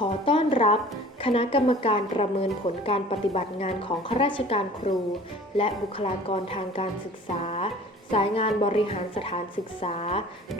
ขอต้อนรับคณะกรรมการประเมินผลการปฏิบัติงานของข้าราชการครู และบุคลากรทางการศึกษา สายงานบริหารสถานศึกษา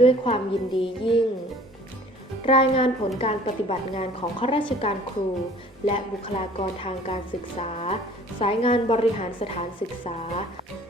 ด้วยความยินดียิ่ง รายงานผลการปฏิบัติงานของข้าราชการครู และบุคลากรทางการศึกษา สายงานบริหารสถานศึกษา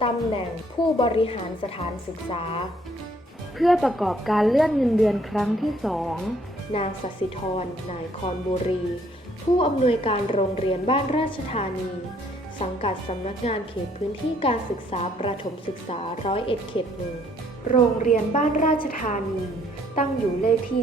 ตำแหน่งผู้บริหารสถานศึกษา เพื่อประกอบการเลื่อนเงินเดือนครั้งที่2 นางสัสิธร นายคอนบุรี ผู้อำนวยการโรงเรียนบ้านราชธานี สังกัดสำนักงานเขตพื้นที่การศึกษาประถมศึกษาร้อยเอ็ดเขตหนึ่งโรงเรียนบ้านราชธานี ตั้งอยู่เลขที่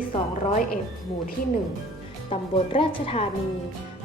201 หมู่ที่ 1 ตำบลราชธานี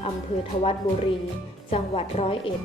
อำเภอทวัดบุรี จังหวัดร้อยเอ็ด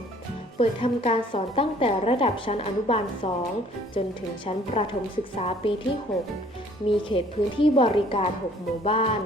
เปิดทำการสอนตั้งแต่ระดับชั้นอนุบาล 2 จนถึงชั้นประถมศึกษาปีที่ 6 มีเขตพื้นที่บริการ 6 หมู่บ้าน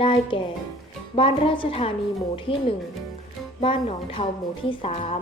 ได้แก่ บ้านราชธานีหมู่ที่ 1 บ้านหนองเทาหมู่ที่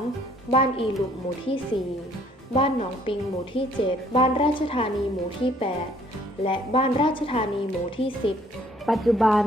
3 บ้านอีลุกหมู่ที่ 4 บ้านหนองปิงหมู่ที่ 7 บ้านราชธานีหมู่ที่ 8 และบ้านราชธานีหมู่ที่ 10 ปัจจุบัน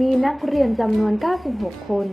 มีนักเรียนจำนวน 96 คน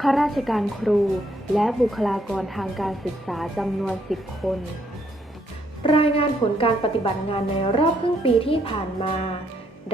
ข้าราชการครูและบุคลากรทางการศึกษาจำนวน 10 คน รายงานผลการปฏิบัติงานในรอบครึ่งปีที่ผ่านมา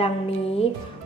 ดังนี้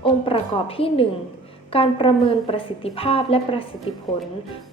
องค์ประกอบที่ 1 การประเมินประสิทธิภาพและประสิทธิผล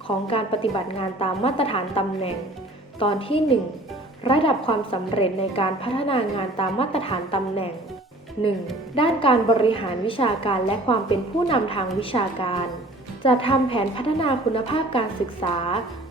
ของการปฏิบัติงานตามมาตรฐานตำแหน่ง ตอนที่ 1 ระดับความสำเร็จในการพัฒนางานตามมาตรฐานตำแหน่ง 1. ด้านการบริหารวิชาการและความเป็นผู้นำทางวิชาการ จะทำแผนพัฒนาคุณภาพการศึกษา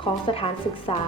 ของสถานศึกษา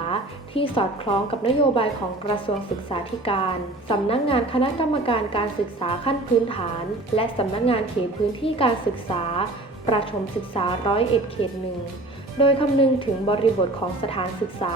ที่สอดคล้องกับนโยบายของกระทรวงศึกษาธิการสำนักงานคณะกรรมการการศึกษาขั้นพื้นฐาน และสำนักงานเขตพื้นที่การศึกษา ประถมศึกษาร้อยเอ็ดเขตหนึ่งโดยคำนึงถึงบริบทของสถานศึกษา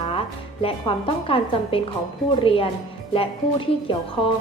และความต้องการจำเป็นของผู้เรียน และผู้ที่เกี่ยวข้อง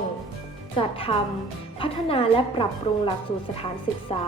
จัดทำพัฒนาและปรับปรุงหลักสูตรสถานศึกษา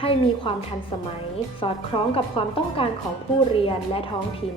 ให้มีความทันสมัย สอดคล้องกับความต้องการของผู้เรียนและท้องถิ่น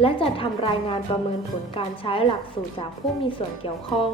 และจัดทำรายงานประเมินผลการใช้หลักสูตรจากผู้มีส่วนเกี่ยวข้อง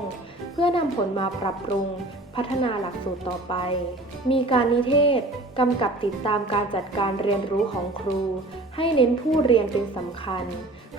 เพื่อนำผลมาปรับปรุง พัฒนาหลักสูตรต่อไป มีการนิเทศกำกับติดตามการจัดการเรียนรู้ของครู ให้เน้นผู้เรียนเป็นสำคัญ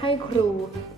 ให้ครู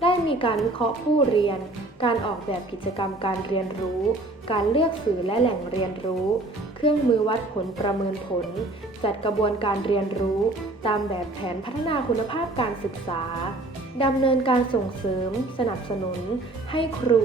ได้มีการวิเคราะห์ผู้เรียน การออกแบบกิจกรรมการเรียนรู้ การเลือกสื่อและแหล่งเรียนรู้ เครื่องมือวัดผลประเมินผล จัดกระบวนการเรียนรู้ ตามแบบแผนพัฒนาคุณภาพการศึกษาดำเนินการส่งเสริม สนับสนุน ให้ครู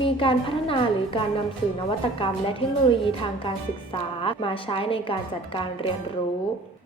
มีการพัฒนาหรือการนำสื่อนวัตกรรม และเทคโนโลยีทางการศึกษา มาใช้ในการจัดการเรียนรู้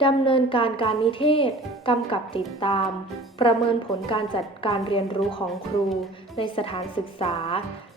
ดำเนินการการนิเทศ กำกับติดตาม ประเมินผลการจัดการเรียนรู้ของครู ในสถานศึกษา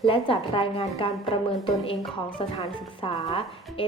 และจัดรายงานการประเมินตนเองของสถานศึกษา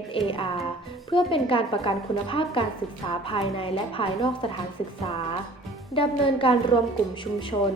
SAR เพื่อเป็นการประกันคุณภาพการศึกษาภายในและภายนอกสถานศึกษา ดำเนินการรวมกลุ่มชุมชน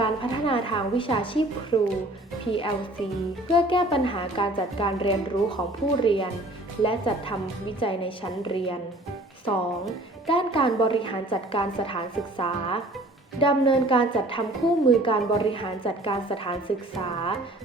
การพัฒนาทางวิชาชีพครู PLC เพื่อแก้ปัญหาการจัดการเรียนรู้ของผู้เรียน และจัดทำวิจัยในชั้นเรียน 2. ด้านการบริหารจัดการสถานศึกษาดำเนินการจัดทำคู่มือการบริหารจัดการสถานศึกษา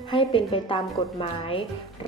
ให้เป็นไปตามกฎหมาย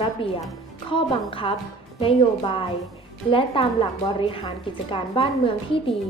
ระเบียบ ข้อบังคับ นโยบาย และตามหลักบริหารกิจการบ้านเมืองที่ดี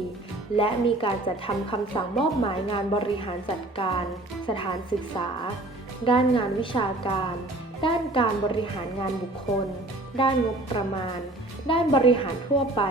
และมีการจัดทำคำสั่งมอบหมายงานบริหารจัดการ สถานศึกษา ด้านงานวิชาการ ด้านการบริหารงานบุคคล ด้านงบประมาณ ด้านบริหารทั่วไป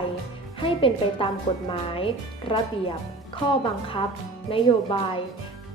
ให้เป็นไปตามกฎหมาย ระเบียบ ข้อบังคับ นโยบาย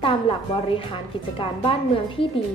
ตามหลักบริหารกิจการบ้านเมืองที่ดี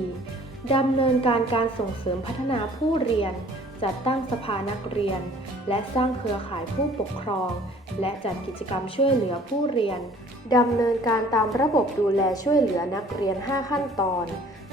ดำเนินการการส่งเสริมพัฒนาผู้เรียน จัดตั้งสภานักเรียน และสร้างเครือข่ายผู้ปกครอง และจัดกิจกรรมช่วยเหลือผู้เรียนดำเนินการตามระบบดูแลช่วยเหลือนักเรียน 5 ขั้นตอน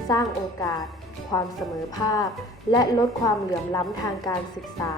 สร้างโอกาส ความเสมอภาค และลดความเหลื่อมล้ำทางการศึกษา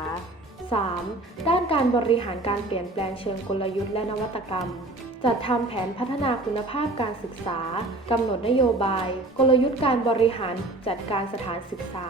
3. ด้านการบริหารการเปลี่ยนแปลงเชิงกลยุทธ์และนวัตกรรม จัดทำแผนพัฒนาคุณภาพการศึกษากำหนดนโยบาย กลยุทธ์การบริหารจัดการสถานศึกษา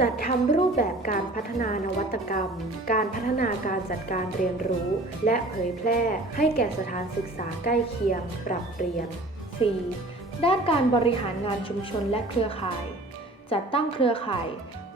จัดทำรูปแบบการพัฒนานวัตกรรม การพัฒนาการจัดการเรียนรู้ และเผยแพร่ ให้แก่สถานศึกษาใกล้เคียง ปรับเปลี่ยน 4. ด้านการบริหารงานชุมชนและเครือข่าย จัดตั้งเครือข่าย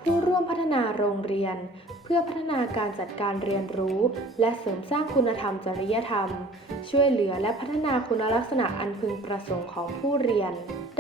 ผู้ร่วมพัฒนาโรงเรียน เพื่อพัฒนาการจัดการเรียนรู้ และเสริมสร้างคุณธรรมจริยธรรม ช่วยเหลือและพัฒนาคุณลักษณะอันพึงประสงค์ของผู้เรียน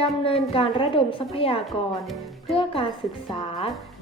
ดำเนินการระดมทรัพยากร เพื่อการศึกษา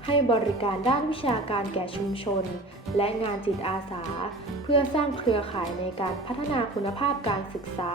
ให้บริการด้านวิชาการแก่ชุมชน และงานจิตอาสา เพื่อสร้างเครือข่ายในการพัฒนาคุณภาพการศึกษา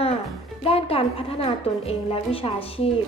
5. ด้านการพัฒนาตนเองและวิชาชีพ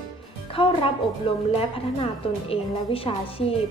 เข้ารับอบรมและพัฒนาตนเองและวิชาชีพ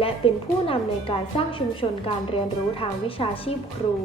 และเป็นผู้นำในการสร้างชุมชนการเรียนรู้ทางวิชาชีพครู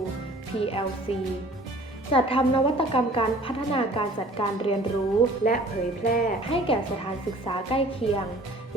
PLC จัดทำนวัตกรรมการพัฒนาการจัดการเรียนรู้ และเผยแพร่ให้แก่สถานศึกษาใกล้เคียง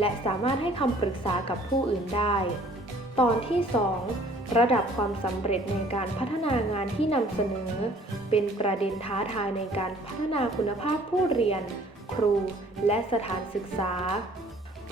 และสามารถให้คำปรึกษากับผู้อื่นได้ ตอนที่ 2 ระดับความสำเร็จในการพัฒนางานที่นำเสนอ เป็นประเด็นท้าทายในการพัฒนาคุณภาพผู้เรียน ครู และสถานศึกษา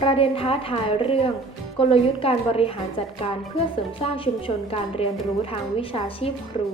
ประเด็นท้าทายเรื่อง กลยุทธ์การบริหารจัดการเพื่อเสริมสร้างชุมชนการเรียนรู้ทางวิชาชีพครู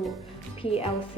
PLC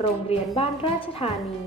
โรงเรียนบ้านราชธานี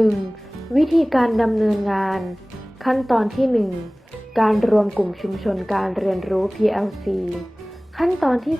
1. วิธีการดำเนินงาน ขั้นตอนที่ 1 การรวมกลุ่มชุมชนการเรียนรู้ PLC ขั้นตอนที่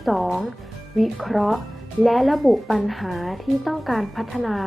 2 วิเคราะห์ และระบุปัญหาที่ต้องการพัฒนา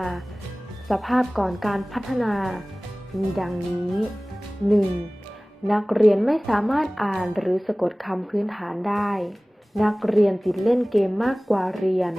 สภาพก่อนการพัฒนา มีดังนี้ 1. นักเรียนไม่สามารถอ่านหรือสะกดคำพื้นฐานได้ นักเรียนติดเล่นเกมมากกว่าเรียน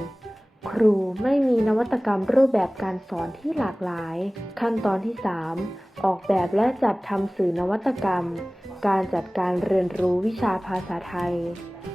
ครูไม่มีนวัตกรรมรูปแบบการสอนที่หลากหลาย ขั้นตอนที่ 3 ออกแบบและจัดทำสื่อนวัตกรรม การจัดการเรียนรู้วิชาภาษาไทย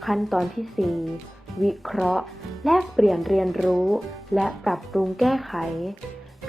ขั้นตอนที่ 4 วิเคราะห์ แลกเปลี่ยนเรียนรู้ และปรับปรุงแก้ไข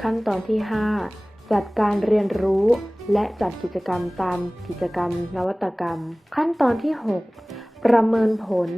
ขั้นตอนที่ 5 จัดการเรียนรู้และจัดกิจกรรมตามกิจกรรมนวัตกรรม ขั้นตอนที่ 6 ประเมินผล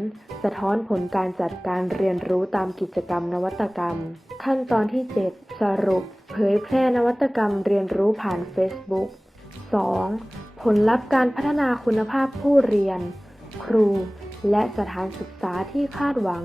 สะท้อนผลการจัดการเรียนรู้ตามกิจกรรมนวัตกรรม ขั้นตอนที่ 7 สรุป เผยแพร่นวัตกรรมเรียนรู้ผ่าน Facebook 2. ผลลัพธ์การพัฒนาคุณภาพผู้เรียน ครู และสถานศึกษาที่คาดหวัง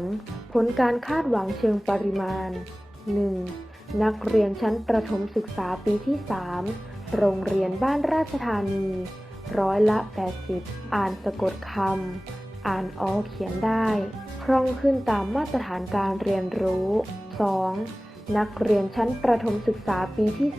ผลการคาดหวังเชิงปริมาณ 1. นักเรียนชั้นประถมศึกษาปีที่ 3 โรงเรียนบ้านราชธานี ร้อยละ 80 อ่านสะกดคำ อ่านออเขียนได้ คล่องขึ้นตามมาตรฐานการเรียนรู้ 2. นักเรียนชั้นประถมศึกษาปีที่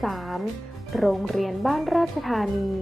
3 โรงเรียนบ้านราชธานี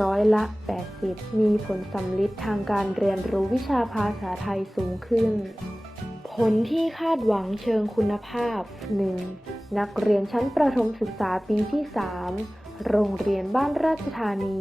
ร้อยละ 80 มีผลสำลิดทางการเรียนรู้วิชาภาษาไทยสูงขึ้น ผลที่คาดหวังเชิงคุณภาพ 1. นักเรียนชั้นประถมศึกษาปีที่ 3 โรงเรียนบ้านราชธานี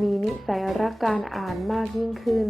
มีนิสัยรักการอ่านมากยิ่งขึ้น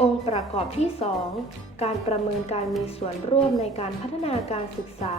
องค์ประกอบที่ 2 การประเมินการมีส่วนร่วมในการพัฒนาการศึกษา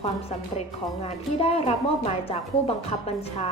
ความสำเร็จของงานที่ได้รับมอบหมายจากผู้บังคับบัญชา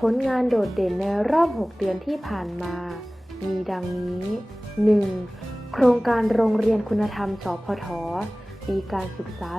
ผลงานโดดเด่นในรอบ 6 เดือนที่ผ่านมา มีดังนี้ 1. โครงการโรงเรียนคุณธรรมสพท ปีการศึกษา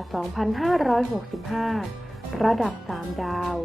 2565 ระดับ 3 ดาว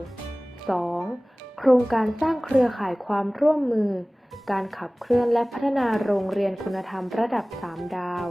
2. โครงการสร้างเครือข่ายความร่วมมือ การขับเคลื่อนและพัฒนาโรงเรียนคุณธรรมระดับ 3 ดาว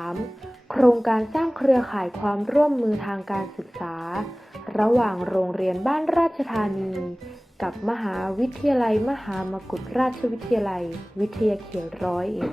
3. โครงการสร้างเครือข่ายความร่วมมือทางการศึกษา ระหว่างโรงเรียนบ้านราชธานี กับมหาวิทยาลัยมหามกุฏราชวิทยาลัย วิทยาเขตร้อยเอ็ด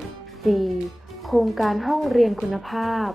4. โครงการห้องเรียนคุณภาพ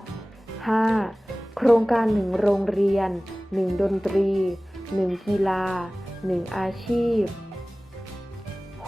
5. โครงการ 1 โรงเรียน 1 ดนตรี 1 กีฬา 1 อาชีพ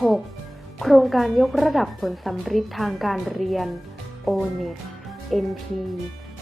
6. โครงการยกระดับผลสำฤทธิ์ทางการเรียน ONET NT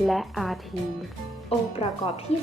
และ RT องค์ประกอบที่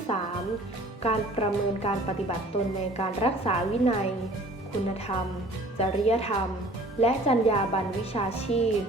3 การประเมินการปฏิบัติตนในการรักษาวินัย คุณธรรม จริยธรรม และจรรยาบรรณวิชาชีพ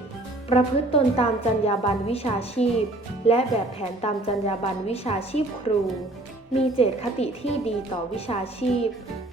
ประพฤติตนตามจรรยาบรรณวิชาชีพ และแบบแผนตามจรรยาบรรณวิชาชีพครู มีเจตคติที่ดีต่อวิชาชีพ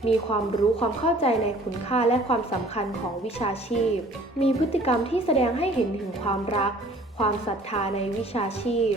มีความรู้ความเข้าใจในคุณค่าและความสำคัญของวิชาชีพ มีพฤติกรรมที่แสดงให้เห็นถึงความรัก ความศรัทธาในวิชาชีพ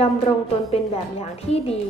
ดำรงตนเป็นแบบอย่างที่ดี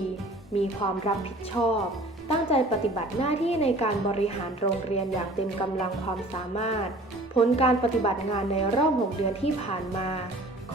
มีความรับผิดชอบ ตั้งใจปฏิบัติหน้าที่ในการบริหารโรงเรียนอย่างเต็มกำลังความสามารถ ผลการปฏิบัติงานในรอบ 6 เดือนที่ผ่านมา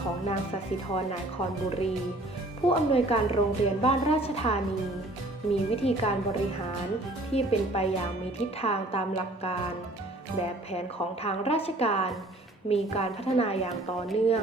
ของนางสสิธรนายคอนบุรี ผู้อำนวยการโรงเรียนบ้านราชธานี มีวิธีการบริหารที่เป็นไปอย่างมีทิศทางตามหลักการ แบบแผนของทางราชการ มีการพัฒนาอย่างต่อเนื่อง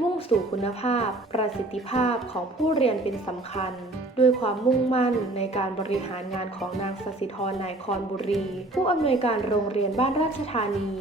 มุ่งสู่คุณภาพ ประสิทธิภาพของผู้เรียนเป็นสำคัญ ด้วยความมุ่งมั่นในการบริหารงานของนางสสิธรนายคอนบุรี ผู้อำนวยการโรงเรียนบ้านราชธานี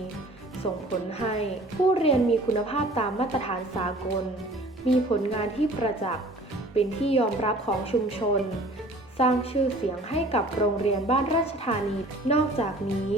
ส่งผลให้ผู้เรียนมีคุณภาพตามมาตรฐานสากล มีผลงานที่ประจักษ์ เป็นที่ยอมรับของชุมชน สร้างชื่อเสียงให้กับโรงเรียนบ้านราชธานี นอกจากนี้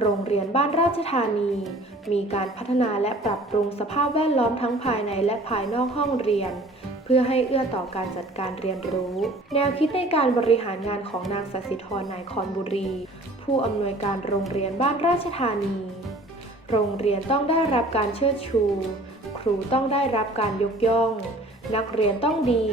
โรงเรียนบ้านราชธานี มีการพัฒนาและปรับปรุงสภาพแวดล้อมทั้งภายในและภายนอกห้องเรียนเพื่อให้เอื้อต่อการจัดการเรียนรู้ แนวคิดในการบริหารงานของนางสสิธรนายคอนบุรี ผู้อำนวยการโรงเรียนบ้านราชธานี โรงเรียนต้องได้รับการเชิดชู ครูต้องได้รับการยกย่อง นักเรียนต้องดี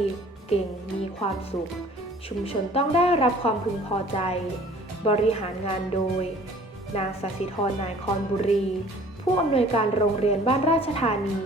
เก่ง มีความสุข ชุมชนต้องได้รับความพึงพอใจ บริหารงานโดย นางสศิธรนายคอนบุรี ผู้อำนวยการโรงเรียนบ้านราชธานี